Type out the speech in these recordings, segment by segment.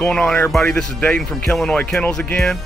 Going on, everybody? This is Dayton from Killinois Kennels again.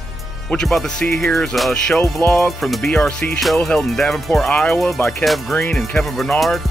What you're about to see here is a show vlog from the BRC show held in Davenport, Iowa by Kev Green and Kevin Bernard.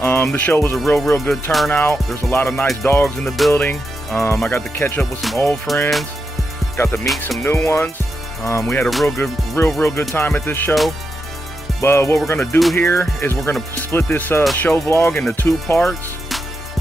Um, the show was a real, real good turnout. There's a lot of nice dogs in the building. Um, I got to catch up with some old friends. Got to meet some new ones. Um, we had a real good, real, real good time at this show. But what we're gonna do here is we're gonna split this uh, show vlog into two parts.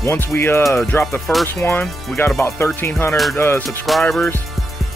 Once we uh, drop the first one, we got about 1,300 uh, subscribers.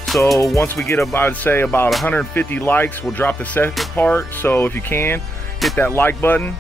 So once we get about, I'd say about 150 likes, we'll drop the second part. So if you can, hit that like button.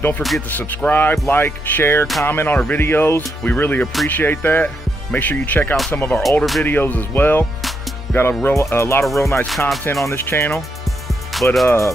Don't forget to subscribe, like, share, comment on our videos. We really appreciate that. Make sure you check out some of our older videos as well. We got a, real, a lot of real nice content on this channel. But uh,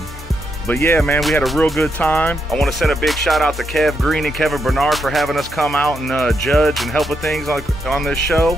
but yeah, man, we had a real good time. I want to send a big shout out to Kev Green and Kevin Bernard for having us come out and uh, judge and help with things like on this show.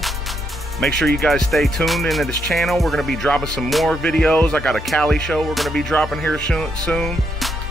Make sure you guys stay tuned into this channel. We're going to be dropping some more videos. I got a Cali show we're going to be dropping here soon.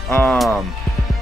Um,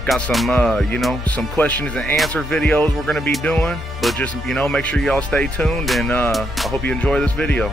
got some, uh, you know, some questions and answer videos we're going to be doing. But just, you know, make sure y'all stay tuned and uh, I hope you enjoy this video.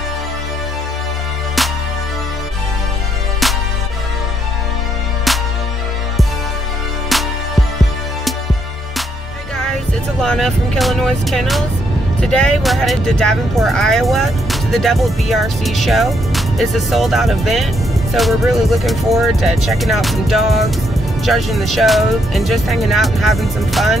It's Alana from Killinois Kennels. Today we're headed to Davenport, Iowa to the Double BRC show. It's a sold out event, so we're really looking forward to checking out some dogs, judging the show, and just hanging out and having some fun.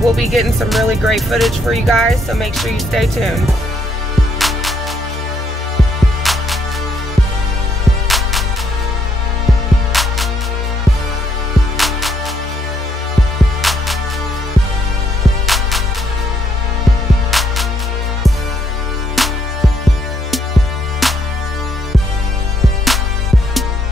We'll be getting some really great footage for you guys, so make sure you stay tuned.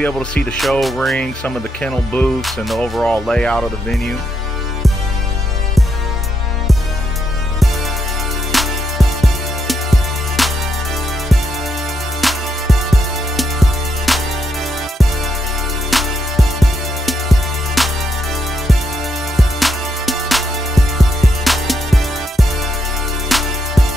Be able to see the show ring, some of the kennel booths, and the overall layout of the venue.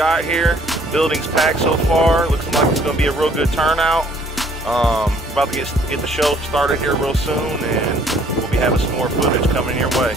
Got here. Building's packed so far. Looks like it's to be a real good turnout. Um, about to get get the show started here real soon, and we'll be having some more footage coming your way.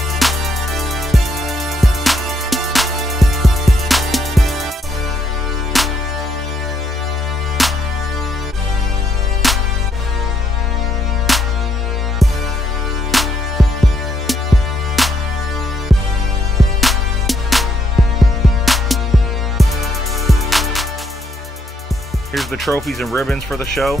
Here's the trophies and ribbons for the show.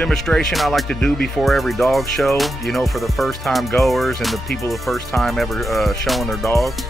demonstration I like to do before every dog show, you know, for the first time goers and the people the first time ever uh, showing their dogs.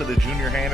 to the junior hand.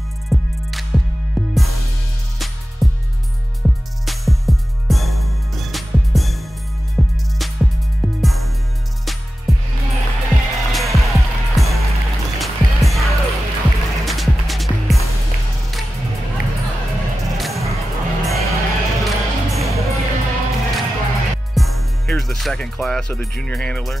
class of the junior handler.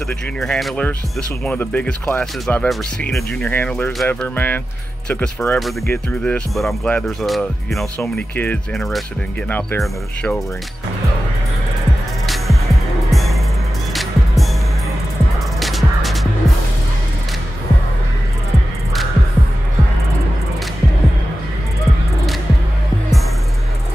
To the junior handlers. This was one of the biggest classes I've ever seen of junior handlers ever, man. Took us forever to get through this, but I'm glad there's a you know so many kids interested in getting out there in the show ring.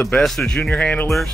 The best of junior handlers.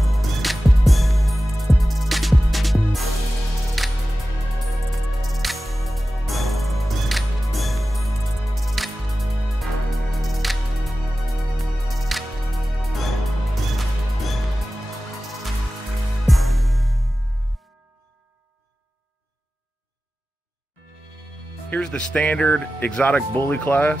Here's the standard exotic bully class.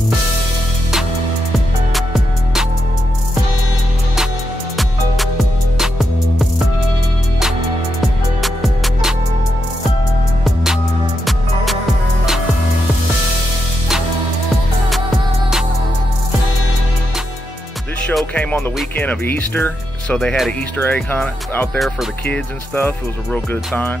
Weekend of Easter, so they had an Easter egg hunt out there for the kids and stuff. It was a real good time.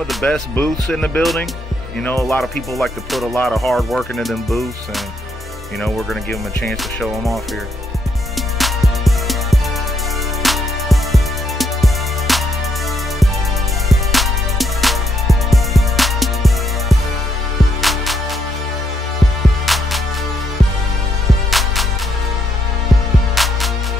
Some of the best booths in the building. You know, a lot of people like to put a lot of hard work into them booths, and you know, we're gonna give them a chance to show them off here.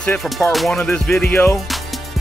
That's it for part one of this video.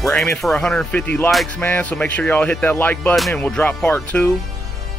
We're aiming for 150 likes, man. So make sure y'all hit that like button and we'll drop part two.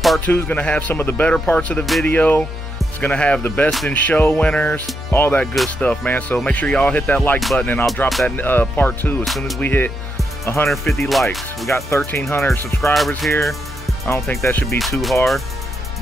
Part two is going to have some of the better parts of the video. It's going to have the best in show winners, all that good stuff, man. So make sure y'all hit that like button and I'll drop that uh, part two as soon as we hit 150 likes. We got 1,300 subscribers here. I don't think that should be too hard.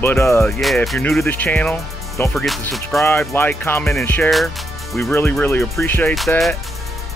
But uh, yeah, if you're new to this channel, don't forget to subscribe, like, comment, and share. We really, really appreciate that.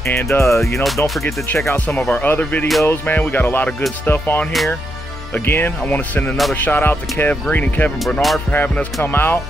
And, uh, you know, don't forget to check out some of our other videos, man. We got a lot of good stuff on here. Again, I want to send another shout out to Kev Green and Kevin Bernard for having us come out.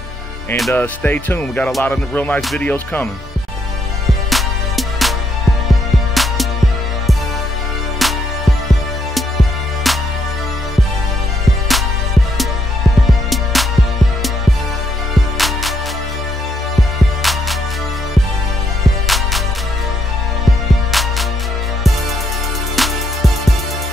And uh, stay tuned. We got a lot of real nice videos coming.